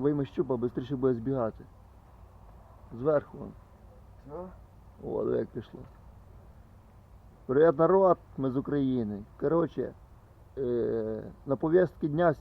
Вийми щупа, швидше буде збігати. Зверху. вон. Що? О, як пішло. Привіт, народ, ми з України. Коротше, е, на пов'язки дня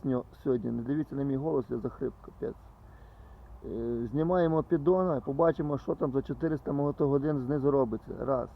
сьогодні, не дивіться на мій голос, я захрип, капець. Е, знімаємо піддона, побачимо, що там за 400 мотогодин знизу робиться. Раз.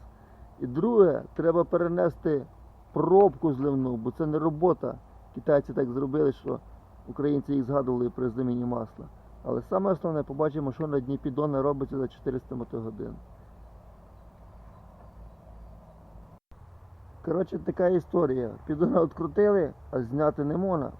І друге, треба перенести пробку зливну, бо це не робота. Китайці так зробили, що українці їх згадували при заміні масла. Але саме основне, побачимо, що на дні піддона робиться за 400 мотогодин. Коротше, така історія. Піддона відкрутили, а зняти не можна,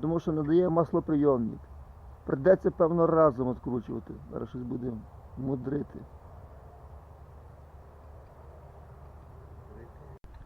тому що не дає маслоприйомник. Придеться певно разом відкручувати. Зараз щось будемо мудрити.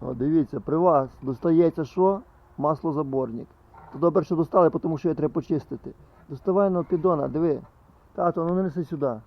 О, дивіться, при вас достається що? Маслозаборник. То добре, що достали, тому що його треба почистити. Доставай на піддона, диви. Тато, ну не неси сюди.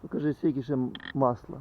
Покажи, скільки ще масла.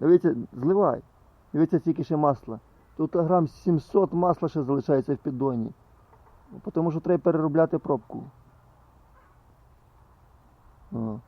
Дивіться, зливай. Дивіться, скільки ще масла. Тут грам 700 масла ще залишається в піддоні. Ну, Тому що треба переробляти пробку. О,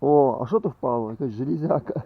О а що то впало? Якась железяка.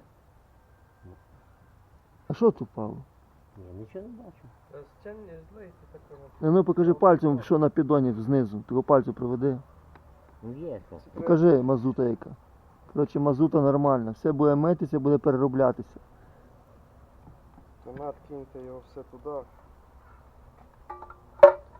Що тут впало? Я нічого не бачу. Розтягни, злийте такого. Ну, ну покажи пальцем, що на піддоні знизу. Того пальцю проведи. Ну є. Покажи мазута яка. Коротше, мазута нормальна. Все буде митися, буде перероблятися. То надкиньте його все туди.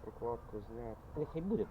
Прокладку зняти. Нехай буде.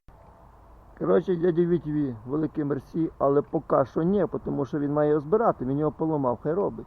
Коротше, дядя Вітьві, великий мерсі, але поки що ні, тому що він має його збирати, він його поламав, хай робить.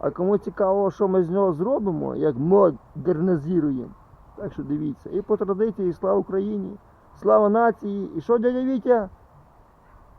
А кому цікаво, що ми з нього зробимо, як модернізуємо. Так що дивіться. І по традиції, слава Україні, слава нації. І що, дядя Вітя?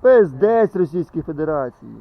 Пиздець Російської Федерації.